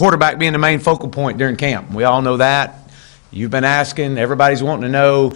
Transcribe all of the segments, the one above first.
quarterback being the main focal point during camp. We all know that. You've been asking, everybody's wanting to know.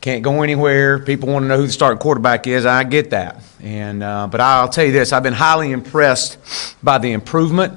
Can't go anywhere. People want to know who the starting quarterback is. I get that. And, uh, but I'll tell you this I've been highly impressed by the improvement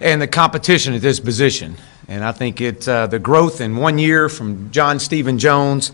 and the competition at this position. And I think it, uh, the growth in one year from John Stephen Jones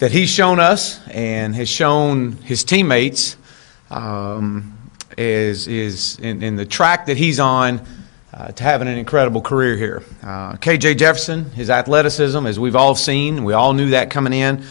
that he's shown us and has shown his teammates um, is, is in, in, the track that he's on uh, to having an incredible career here. Uh, KJ Jefferson, his athleticism, as we've all seen, we all knew that coming in,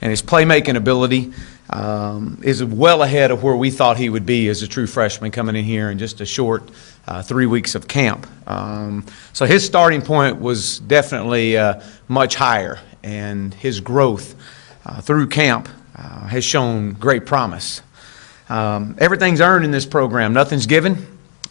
and his playmaking ability um, is well ahead of where we thought he would be as a true freshman coming in here in just a short uh, three weeks of camp. Um, so his starting point was definitely uh, much higher, and his growth uh, through camp uh, has shown great promise. Um, everything's earned in this program, nothing's given,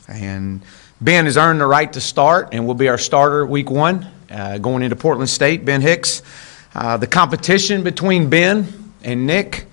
and Ben has earned the right to start and will be our starter week one uh, going into Portland State. Ben Hicks. Uh, the competition between Ben and Nick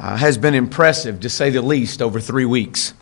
uh, has been impressive, to say the least, over three weeks.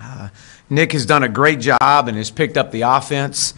Uh, Nick has done a great job and has picked up the offense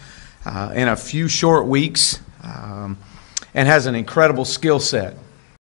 uh, in a few short weeks um, and has an incredible skill set.